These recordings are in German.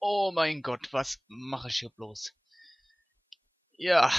Oh mein Gott, was mache ich hier bloß? Ja,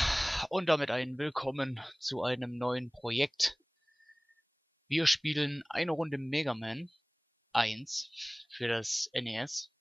und damit ein Willkommen zu einem neuen Projekt. Wir spielen eine Runde Mega Man 1 für das NES.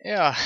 Ja,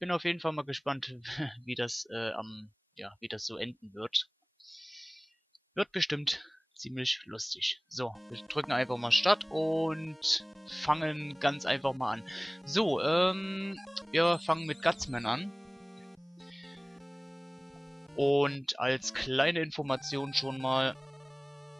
bin auf jeden Fall mal gespannt, wie das äh, am, ja, wie das so enden wird. Wird bestimmt ziemlich lustig. So, wir drücken einfach mal Start und fangen ganz einfach mal an. So, ähm, wir fangen mit Gutsman an. Und als kleine Information schon mal,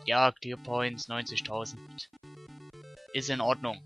ja, Clear Points 90.000. Ist in Ordnung.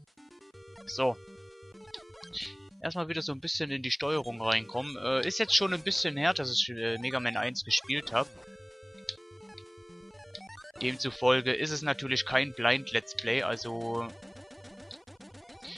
So. Erstmal wieder so ein bisschen in die Steuerung reinkommen. Äh, ist jetzt schon ein bisschen her, dass ich äh, Mega Man 1 gespielt habe. Demzufolge ist es natürlich kein Blind Let's Play, also...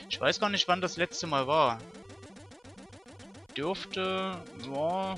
Ich weiß gar nicht, wann das letzte Mal war. Dürfte... Ja...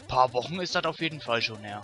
Ein paar Wochen ist das auf jeden Fall schon her.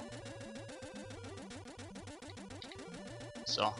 So.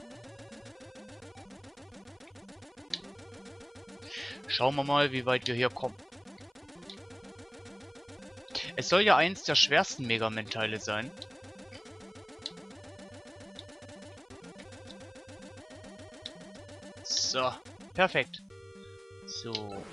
Schauen wir mal, wie weit wir hier kommen. Es soll ja eins der schwersten Mega Man-Teile sein. So, perfekt. So.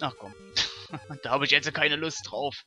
Ach komm. da habe ich jetzt keine Lust drauf.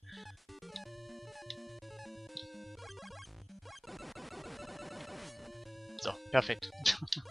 So, perfekt.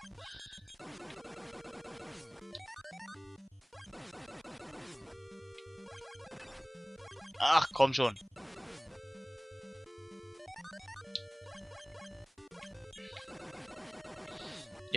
Ach, komm schon.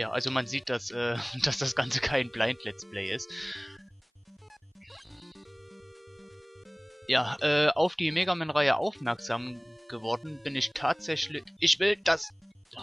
Ja, also man sieht, dass, äh, dass das Ganze kein Blind Let's Play ist. Ja, äh, auf die Mega Man-Reihe aufmerksam geworden bin ich tatsächlich... Ich will das... Oh.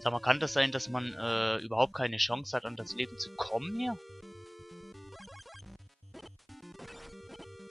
Sag mal, kann das sein, dass man äh, überhaupt keine Chance hat, an das Leben zu kommen hier?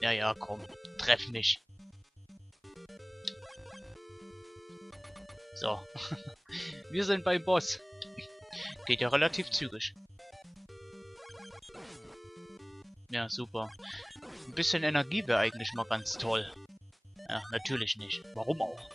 Ja, ja, komm. Treff mich. So. Wir sind beim Boss. Geht ja relativ zügig. Ja, super. Ein bisschen Energie wäre eigentlich mal ganz toll. Ja, natürlich nicht. Warum auch?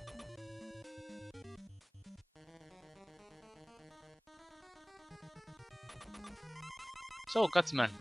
So, Gutsman.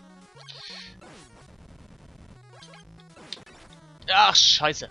Ach, scheiße.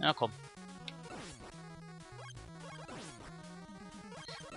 Ja, komm.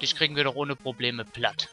Dich kriegen wir doch ohne Probleme platt.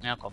Ja, komm.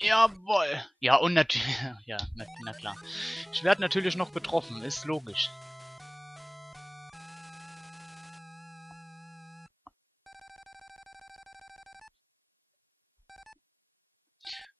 Jawoll. Ja, und natürlich... Ja, na, na klar. Ich werde natürlich noch betroffen, ist logisch.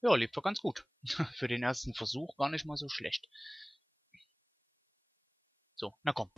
Ja, lief doch ganz gut. Für den ersten Versuch gar nicht mal so schlecht. So, na komm.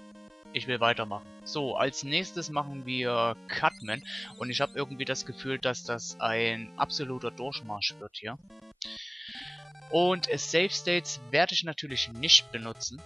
Ich will weitermachen. So, als nächstes machen wir Cutman. Und ich habe irgendwie das Gefühl, dass das ein absoluter Durchmarsch wird hier. Und Save States werde ich natürlich nicht benutzen.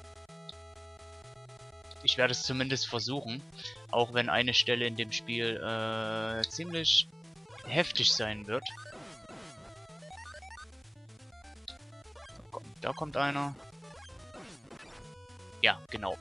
Ich werde es zumindest versuchen. Auch wenn eine Stelle in dem Spiel äh, ziemlich heftig sein wird. Da kommt einer. Ja, genau.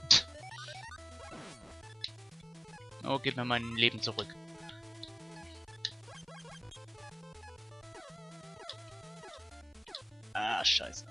Oh, gib mir mein Leben zurück. Ah, scheiße.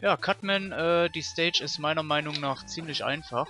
Ja, Cutman, äh, die Stage ist meiner Meinung nach ziemlich einfach.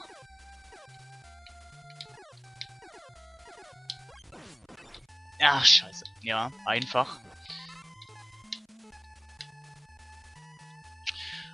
Ach, scheiße. Ja, einfach.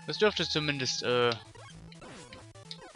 Das dürfte zumindest äh,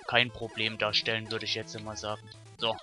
kein Problem darstellen, würde ich jetzt mal sagen. So.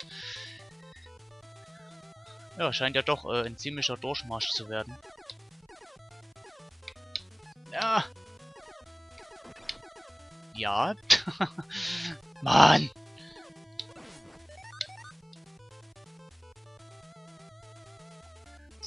Ja, scheint ja doch äh, ein ziemlicher Durchmarsch zu werden. Ja. Ja. Mann.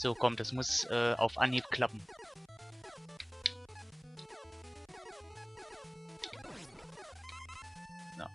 So, komm, das muss äh, auf Anhieb klappen. Ja,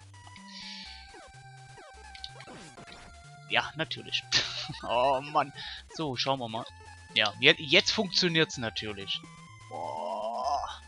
ja natürlich. oh Mann. So, schauen wir mal. Ja, jetzt, jetzt funktioniert's natürlich. Boah.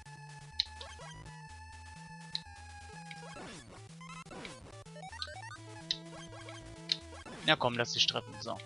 Ja komm, lass dich treffen. So.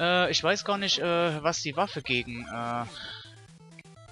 Äh, ich weiß gar nicht, äh, was die Waffe gegen äh,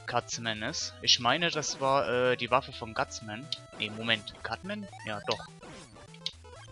Gutsman ist. Ich meine, das war äh, die Waffe von Gutsman. Ne, Moment. Cutman? Ja, doch.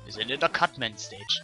Wir sind in der Cutman Stage.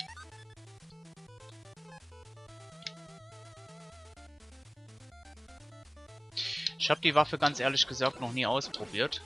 Ich habe die Waffe ganz ehrlich gesagt noch nie ausprobiert.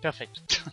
Perfekt.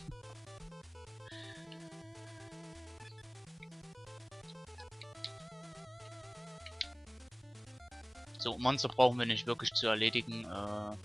So, Monster brauchen wir nicht wirklich zu erledigen. Äh,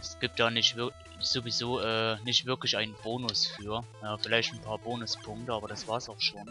es gibt da nicht sowieso äh, nicht wirklich einen Bonus für. Ja, vielleicht ein paar Bonuspunkte, aber das war's auch schon.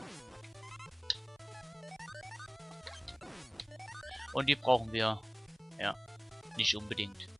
Und die brauchen wir, ja, nicht unbedingt.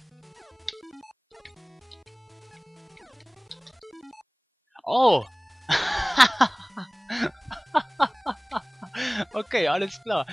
Oh! okay, alles klar.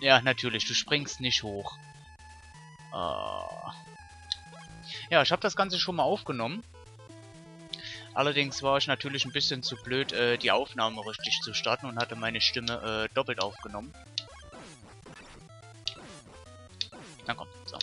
Ja, natürlich, du springst nicht hoch. Uh. Ja, ich habe das Ganze schon mal aufgenommen. Allerdings war ich natürlich ein bisschen zu blöd, äh, die Aufnahme richtig zu starten und hatte meine Stimme äh, doppelt aufgenommen. Na komm, so.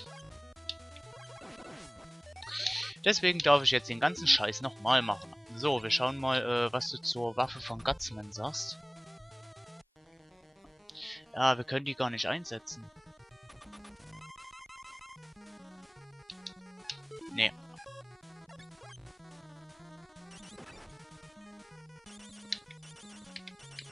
Deswegen darf ich jetzt den ganzen Scheiß nochmal machen. So, wir schauen mal, äh, was du zur Waffe von Gutsman sagst. Ja, wir können die gar nicht einsetzen.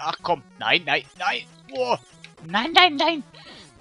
Ach komm, nein, nein, nein. Oh. Nein, nein, nein.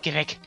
Geh weg.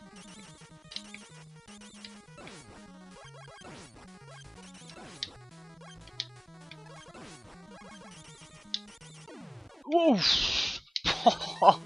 Uff.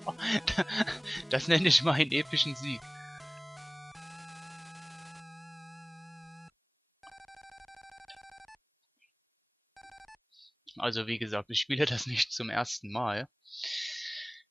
Das nenne ich mal einen epischen Sieg. Also wie gesagt, ich spiele das nicht zum ersten Mal.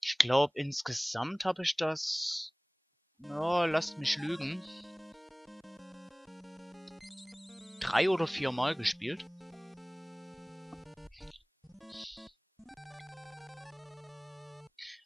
Ich glaube, insgesamt habe ich das... Ja, lasst mich lügen. Drei oder vier Mal gespielt.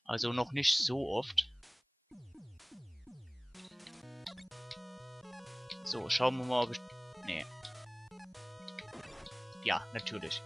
Also noch nicht so oft. So, schauen wir mal, ob ich... Nee. Ja, natürlich.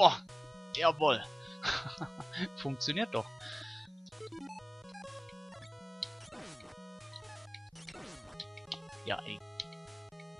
Oh, jawohl. Funktioniert doch. Ja, ey.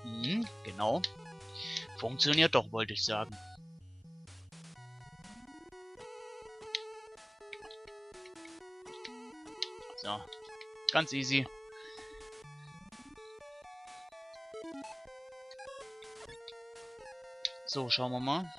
Mhm, genau. Funktioniert doch, wollte ich sagen. So. Ganz easy. So, schauen wir mal,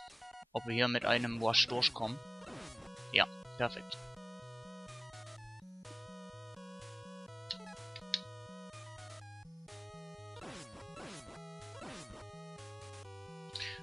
ob wir hier mit einem Wash durchkommen. Ja, perfekt.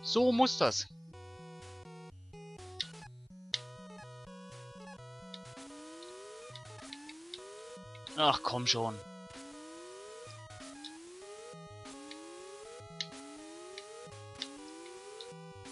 So muss das. Ach, komm schon.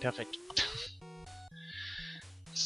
Perfekt.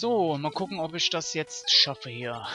So, mal gucken, ob ich das jetzt schaffe hier.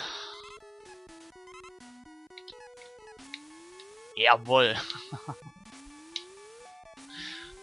Jawohl.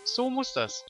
so muss das.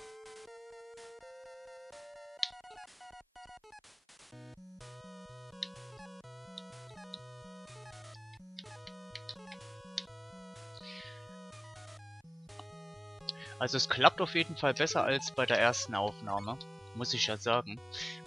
Also es klappt auf jeden Fall besser als bei der ersten Aufnahme. Muss ich ja sagen.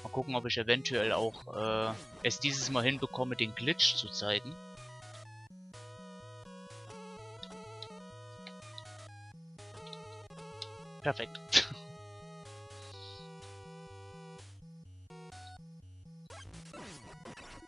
Mal gucken, ob ich eventuell auch äh, es dieses Mal hinbekomme, den Glitch zu zeigen. Perfekt.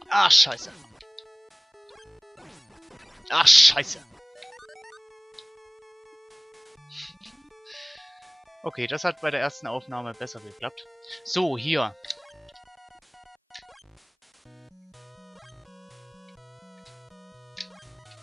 Ach, scheiße. Ach, scheiße. Okay, das hat bei der ersten Aufnahme besser geklappt. So, hier.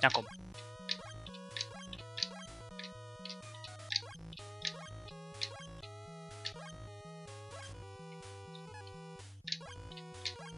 Na komm.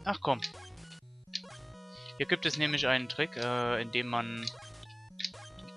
Ach komm. Hier gibt es nämlich einen Trick, äh, in dem man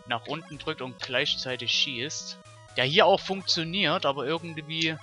nach unten drückt und gleichzeitig schießt. Der hier auch funktioniert, aber irgendwie...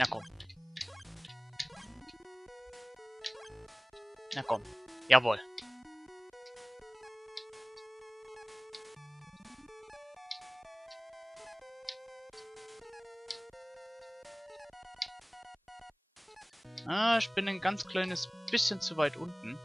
Na komm. Na komm. Jawohl. Ah, ich bin ein ganz kleines bisschen zu weit unten.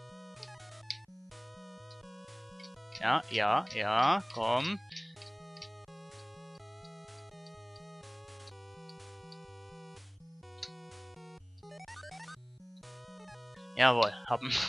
Ja, ja, ja, komm. Jawohl, haben.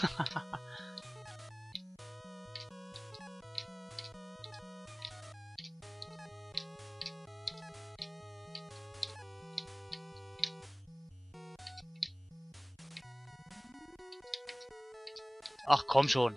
Ach, komm schon.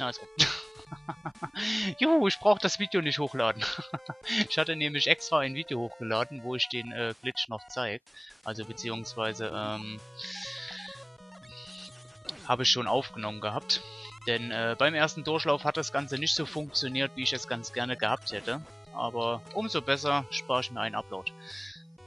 Also. Juhu, ich brauche das Video nicht hochladen. ich hatte nämlich extra ein Video hochgeladen, wo ich den äh, Glitch noch zeige. Also beziehungsweise ähm, habe ich schon aufgenommen gehabt. Denn äh, beim ersten Durchlauf hat das Ganze nicht so funktioniert, wie ich es ganz gerne gehabt hätte. Aber umso besser spare ich mir einen Upload.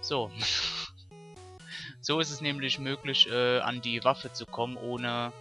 So. So ist es nämlich möglich, äh, an die Waffe zu kommen, ohne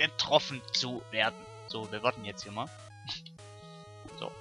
getroffen zu werden. So, wir warten jetzt hier mal. So.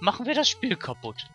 Machen wir das Spiel kaputt.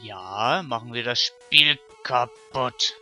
Ja, machen wir das Spiel kaputt.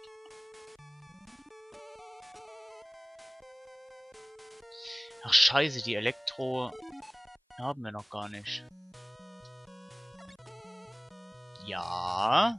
Ach scheiße, die Elektro haben wir noch gar nicht. Ja.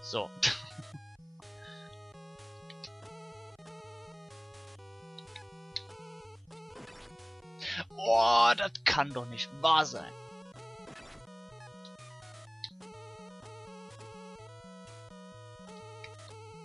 So. Boah, das kann doch nicht wahr sein.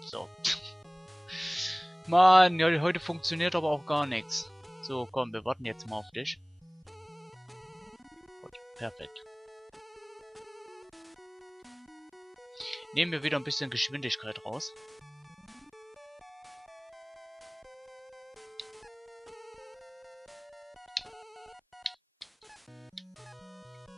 So. Mann, ja, heute funktioniert aber auch gar nichts. So, komm, wir warten jetzt mal auf dich. Gut, perfekt. Nehmen wir wieder ein bisschen Geschwindigkeit raus.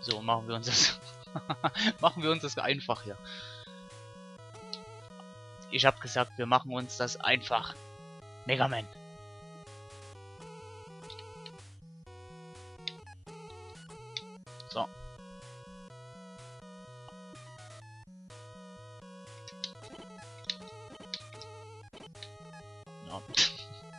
So, machen wir uns das machen wir uns das einfach hier. Ich habe gesagt, wir machen uns das einfach. Mega Man.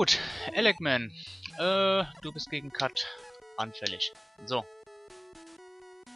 Gut, Elegman. Äh, du bist gegen Cut anfällig. So.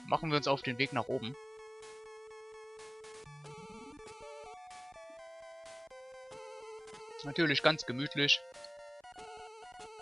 Machen wir uns auf den Weg nach oben. Natürlich ganz gemütlich.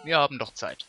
Wir haben doch Zeit.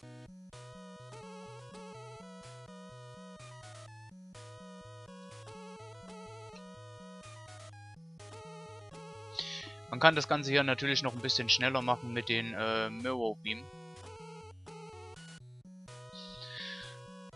Kann das Ganze hier natürlich noch ein bisschen schneller machen mit den äh, Mirror Beam.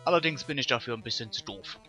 Allerdings bin ich dafür ein bisschen zu doof.